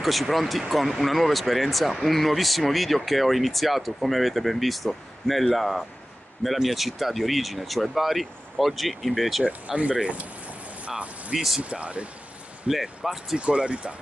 Eccoci pronti con una nuova esperienza, un nuovissimo video che ho iniziato, come avete ben visto, nella, nella mia città di origine, cioè Bari. Oggi invece andremo a visitare le particolarità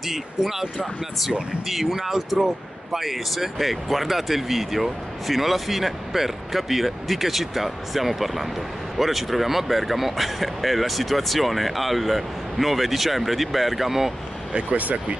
di un'altra nazione, di un altro paese e guardate il video fino alla fine per capire di che città stiamo parlando. Ora ci troviamo a Bergamo e la situazione al 9 dicembre di Bergamo è questa qui.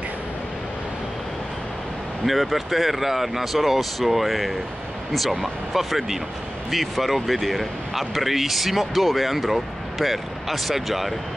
Neve per terra, naso rosso e insomma fa freddino. Vi farò vedere a brevissimo dove andrò per assaggiare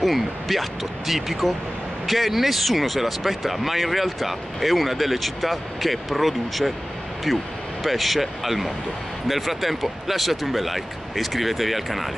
un piatto tipico che nessuno se l'aspetta ma in realtà è una delle città che produce più pesce al mondo. Nel frattempo lasciate un bel like e iscrivetevi al canale.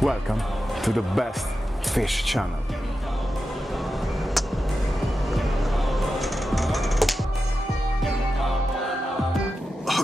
Welcome to the best fish channel.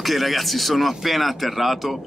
Ok ragazzi, sono appena atterrato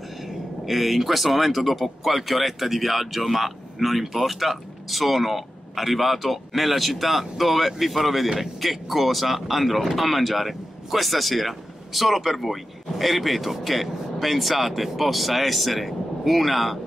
e in questo momento dopo qualche oretta di viaggio, ma non importa, sono arrivato nella città dove vi farò vedere che cosa andrò a mangiare questa sera solo per voi. E ripeto che pensate possa essere una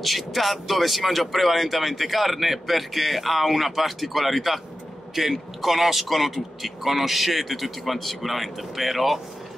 città dove si mangia prevalentemente carne perché ha una particolarità che conoscono tutti, conoscete tutti quanti sicuramente, però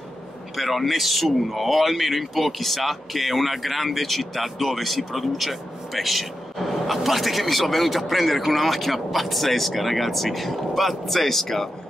però nessuno, o almeno in pochi, sa che è una grande città dove si produce pesce. A parte che mi sono venuti a prendere con una macchina pazzesca, ragazzi, pazzesca.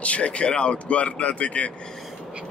Check it out, guardate che,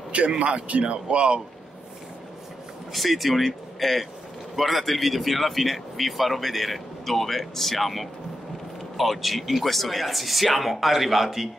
che macchina, wow. Stay tuned e guardate il video fino alla fine, vi farò vedere dove siamo oggi in questo video. Ragazzi, siamo arrivati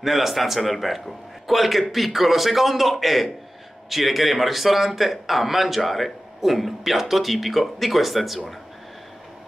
nella stanza d'albergo qualche piccolo secondo e ci recheremo al ristorante a mangiare un piatto tipico di questa zona.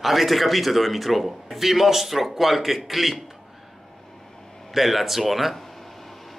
Avete capito dove mi trovo? Vi mostro qualche clip della zona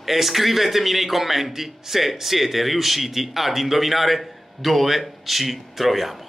e scrivetemi nei commenti se siete riusciti ad indovinare dove ci troviamo.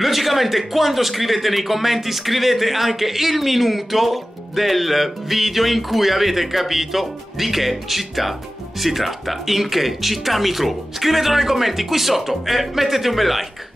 Logicamente quando scrivete nei commenti scrivete anche il minuto del video in cui avete capito di che città si tratta, in che città mi trovo. Scrivetelo nei commenti qui sotto e mettete un bel like.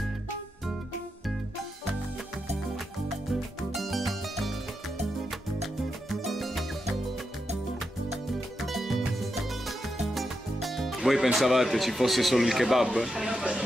Voi pensavate ci fosse solo il kebab?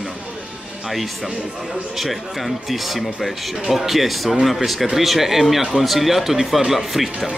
No a Istanbul c'è tantissimo pesce. Ho chiesto a una pescatrice e mi ha consigliato di farla fritta.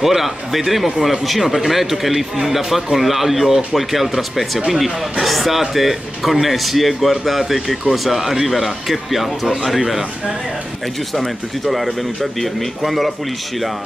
Ora vedremo come la cucino perché mi ha detto che la fa con l'aglio o qualche altra spezia, quindi state connessi e guardate che cosa arriverà, che piatto arriverà. E giustamente il titolare è venuto a dirmi quando la pulisci la,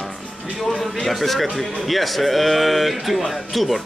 la pescatrice. Yes, uh, Tuborg.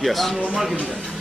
Yes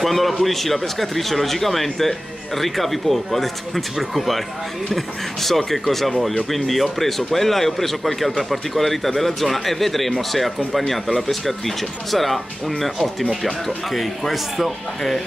quando la pulisci la pescatrice logicamente ricavi poco, ha detto non ti preoccupare, so che cosa voglio, quindi ho preso quella e ho preso qualche altra particolarità della zona e vedremo se accompagnata alla pescatrice sarà un ottimo piatto. Ok, questo è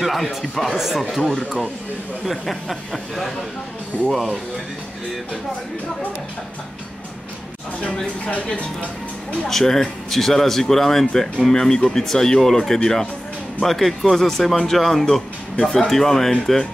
l'antipasto turco. wow. C'è, ci sarà sicuramente un mio amico pizzaiolo che dirà ma che cosa stai mangiando? Effettivamente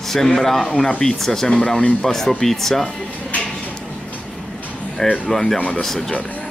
sembra una pizza, sembra un impasto pizza e lo andiamo ad assaggiare.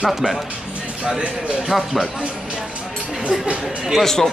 Not bad. Not bad questo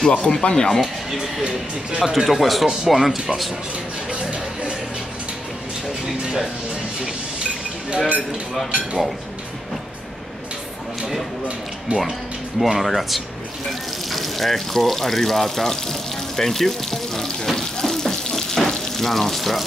lo accompagniamo a tutto questo buon antipasto. Wow. Buono buono ragazzi. Ecco arrivata. Thank you. La nostra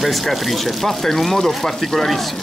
pescatrice, fatta in un modo particolarissimo.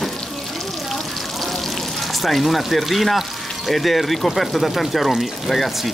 Sta in una terrina ed è ricoperta da tanti aromi. Ragazzi,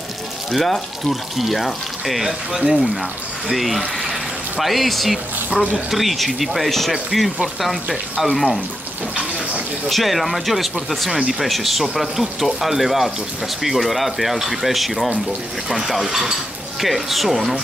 la Turchia è una dei paesi produttrici di pesce più importante al mondo. C'è la maggiore esportazione di pesce, soprattutto allevato, tra spigole orate e altri pesci, rombo e quant'altro, che sono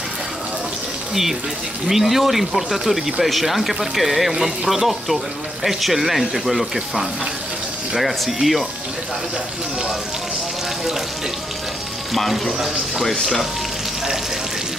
i migliori importatori di pesce anche perché è un prodotto eccellente quello che fanno. Ragazzi, io mangio questa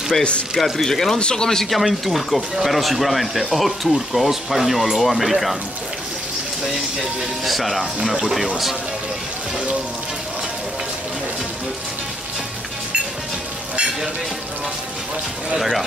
pescatrice che non so come si chiama in turco, però sicuramente o turco o spagnolo o americano. Sarà un'apoteosi. Raga,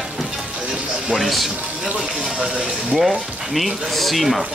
buonissimo. Buonissima.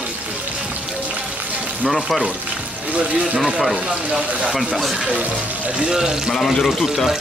Non ho parole. Non ho parole. Fantastico. Ma la mangerò tutta?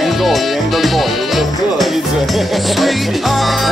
And olive oil.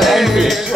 and fish.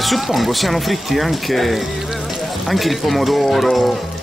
Suppongo siano fritti anche, anche il pomodoro,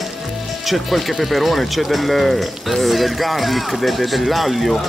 c'è qualche peperone, c'è del, eh, del garlic, de, de, dell'aglio.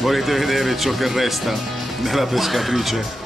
Volete vedere ciò che resta della pescatrice?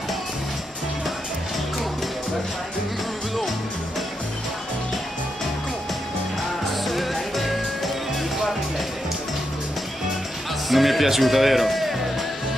Non mi è piaciuta, vero?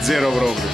Zero proprio.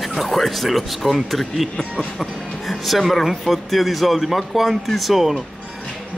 Ma questo è lo scontrino. Sembrano un fottio di soldi, ma quanti sono?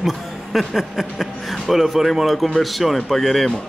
Ora faremo la conversione e pagheremo.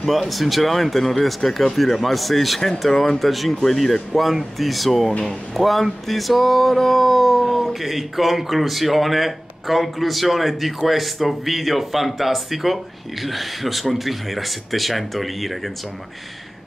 Ma sinceramente non riesco a capire, ma 695 lire quanti sono? Quanti sono? Ok, conclusione conclusione di questo video fantastico. Il, lo scontrino era 700 lire che insomma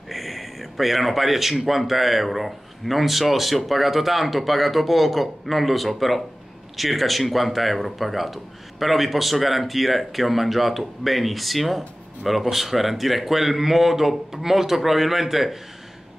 eh, poi erano pari a 50 euro. Non so se ho pagato tanto, ho pagato poco non lo so, però circa 50 euro ho pagato. Però vi posso garantire che ho mangiato benissimo ve lo posso garantire. Quel modo molto probabilmente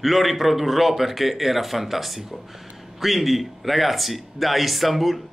lo riprodurrò perché era fantastico. Quindi ragazzi da Istanbul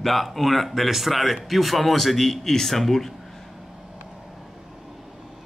da una delle strade più famose di Istanbul.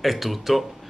È tutto.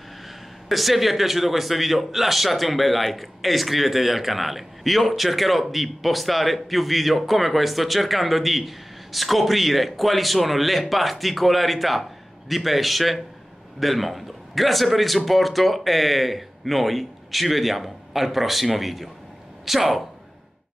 Se vi è piaciuto questo video lasciate un bel like e iscrivetevi al canale. Io cercherò di postare più video come questo cercando di scoprire quali sono le particolarità di pesce del mondo. Grazie per il supporto e noi ci vediamo al prossimo video. Ciao!